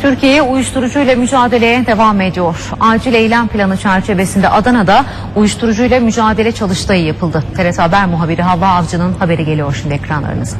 Türkiye uyuşturucuyla mücadeleye devam ediyor. Acil eylem planı çerçevesinde Adana'da uyuşturucuyla mücadele çalıştayı yapıldı. TRT Haber muhabiri Havva Avcı'nın haberi geliyor şimdi ekranlarınıza.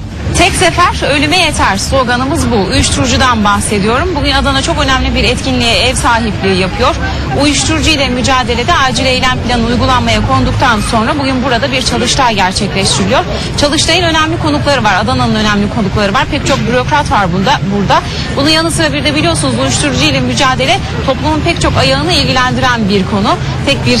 Tek sefer ölüme yeter sloganımız bu. Uyuşturucudan bahsediyorum. Bugün Adana çok önemli bir etkinliğe ev sahipliği yapıyor. Uyuşturucu ile mücadelede acil eylem planı uygulanmaya konduktan sonra bugün burada bir çalıştay gerçekleştiriliyor. Çalıştayın önemli konukları var. Adana'nın önemli konukları var. Pek çok bürokrat var bunda, burada. Bunun yanı sıra bir de biliyorsunuz uyuşturucu ile mücadele toplumun pek çok ayağını ilgilendiren bir konu. Tek bir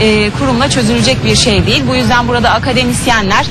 e, kurumla çözülecek bir şey değil. Bu yüzden burada akademisyenler,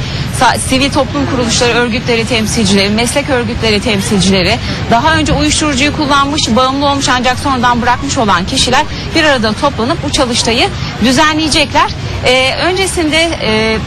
sivil toplum kuruluşları, örgütleri temsilcileri, meslek örgütleri temsilcileri, daha önce uyuşturucuyu kullanmış, bağımlı olmuş ancak sonradan bırakmış olan kişiler bir arada toplanıp bu çalıştayı düzenleyecekler. Ee, öncesinde e,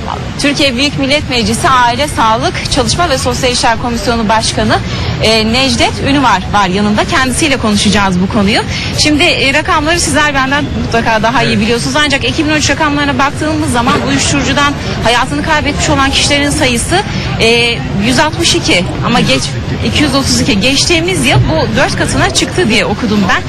Türkiye Büyük Millet Meclisi Aile Sağlık Çalışma ve Sosyal İşler Komisyonu Başkanı e, Necdet Ünüvar var yanında. Kendisiyle konuşacağız bu konuyu. Şimdi e, rakamları sizler benden mutlaka daha iyi biliyorsunuz. Ancak 2013 rakamlarına baktığımız zaman uyuşturucudan hayatını kaybetmiş olan kişilerin sayısı e, 162 ama geç 232 geçtiğimiz yıl bu dört katına çıktı diye okudum ben.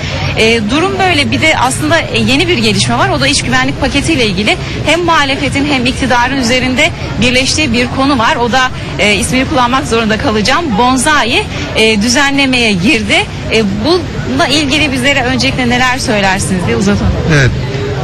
E, durum böyle bir de aslında e, yeni bir gelişme var. O da iç güvenlik paketiyle ilgili hem muhalefetin hem iktidarın üzerinde birleştiği bir konu var. O da e, ismini kullanmak zorunda kalacağım. Bonzai e, düzenlemeye girdi. E, bununla ilgili bizlere öncelikle neler söylersiniz diye uzatalım. Evet.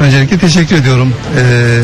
Öncelikle teşekkür ediyorum. Ee,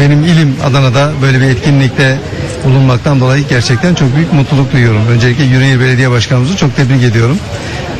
benim ilim Adana'da böyle bir etkinlikte bulunmaktan dolayı gerçekten çok büyük mutluluk duyuyorum. Öncelikle Yüreğir Belediye Başkanımızı çok tebrik ediyorum.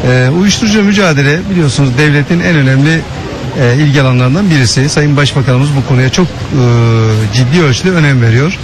Ee, uyuşturucu mücadele biliyorsunuz devletin en önemli e, ilgi alanlarından birisi. Sayın Başbakanımız bu konuya çok e, ciddi ölçüde önem veriyor.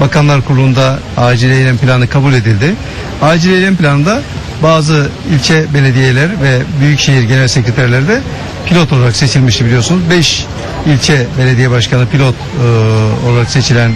Bakanlar Kurulu'nda acil eylem planı kabul edildi. Acil eylem planında bazı ilçe belediyeler ve büyükşehir genel sekreterleri de pilot olarak seçilmişti biliyorsunuz. 5 ilçe belediye başkanı pilot e, olarak seçilen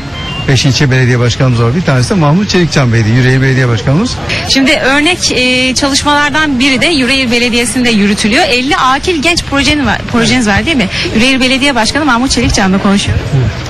5 ilçe belediye başkanımız var. Bir tanesi de Mahmut Çelikcan Bey'di. Yüreğir Belediye Başkanımız. Şimdi örnek e, çalışmalardan biri de Yüreğir Belediyesi'nde yürütülüyor. 50 akil genç projeniz var, projeniz var değil mi? Yüreğir Belediye Başkanı Mahmut Çelikcan'la konuşuyoruz. E,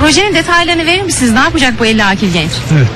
projenin detaylarını verir misiniz? Ne yapacak bu 50 akil genç? Evet.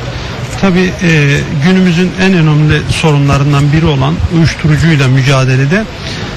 Tabii e, günümüzün en önemli sorunlarından biri olan uyuşturucuyla mücadelede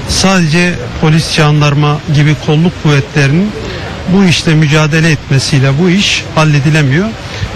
sadece polis, jandarma gibi kolluk kuvvetlerinin bu işle mücadele etmesiyle bu iş halledilemiyor.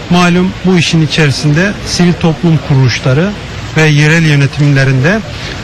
Malum bu işin içerisinde sivil toplum kuruluşları ve yerel yönetimlerinde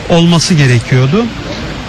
olması gerekiyordu.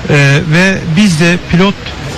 E, ve biz de pilot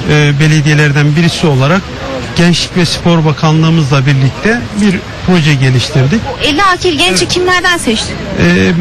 e, belediyelerden birisi olarak Gençlik ve Spor Bakanlığımızla birlikte bir proje geliştirdik. 50 akil genci kimlerden seçti? Ee,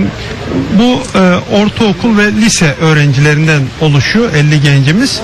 bu e, ortaokul ve lise öğrencilerinden oluşuyor 50 gencimiz.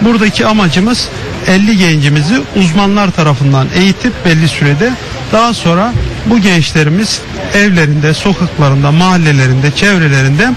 Buradaki amacımız 50 gencimizi uzmanlar tarafından eğitip belli sürede daha sonra bu gençlerimiz evlerinde, sokaklarında, mahallelerinde, çevrelerinde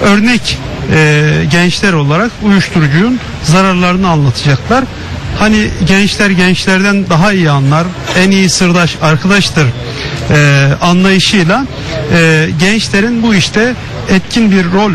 örnek e, gençler olarak uyuşturucunun zararlarını anlatacaklar. Hani gençler gençlerden daha iyi anlar, en iyi sırdaş arkadaştır e, anlayışıyla e, gençlerin bu işte etkin bir rol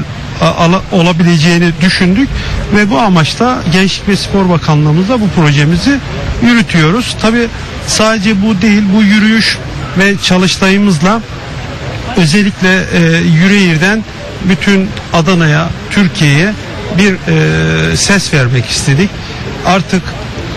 olabileceğini düşündük ve bu amaçla Gençlik ve Spor Bakanlığımızda bu projemizi yürütüyoruz. Tabi sadece bu değil, bu yürüyüş ve çalıştayımızla özellikle e, Yüreğir'den bütün Adana'ya, Türkiye'ye bir e, ses vermek istedik. Artık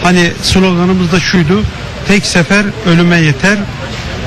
hani sloganımız da şuydu. Tek sefer ölüme yeter.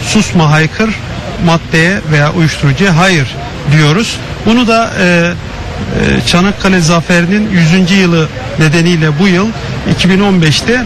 Susma haykır maddeye veya uyuşturucuya hayır diyoruz. Bunu da e, e, Çanakkale Zaferi'nin 100. yılı nedeniyle bu yıl 2015'te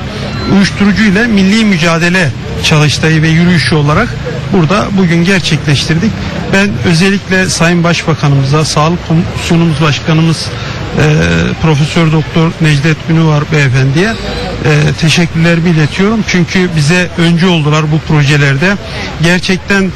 uyuşturucu ile milli mücadele çalıştayı ve yürüyüşü olarak burada bugün gerçekleştirdik. Ben özellikle Sayın Başbakanımıza, Sağlık Komisyonumuz Başkanımız e, Profesör Doktor Necdet Ünüvar Beyefendi'ye e, teşekkürlerimi iletiyorum. Çünkü bize öncü oldular bu projelerde. Gerçekten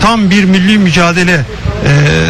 tam bir milli mücadele e,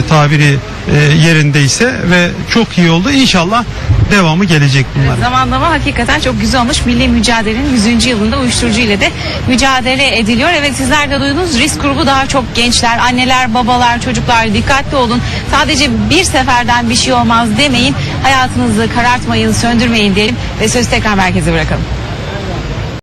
tabiri e, yerindeyse ve çok iyi oldu. İnşallah devamı gelecek bunlar. Zamanlama hakikaten çok güzel olmuş. Milli mücadelenin 100. yılında uyuşturucu ile de mücadele ediliyor. Evet sizler de duydunuz. Risk grubu daha çok gençler, anneler, babalar, çocuklar dikkatli olun. Sadece bir seferden bir şey olmaz demeyin. Hayatınızı karartmayın, söndürmeyin diyelim ve sözü tekrar merkeze bırakalım.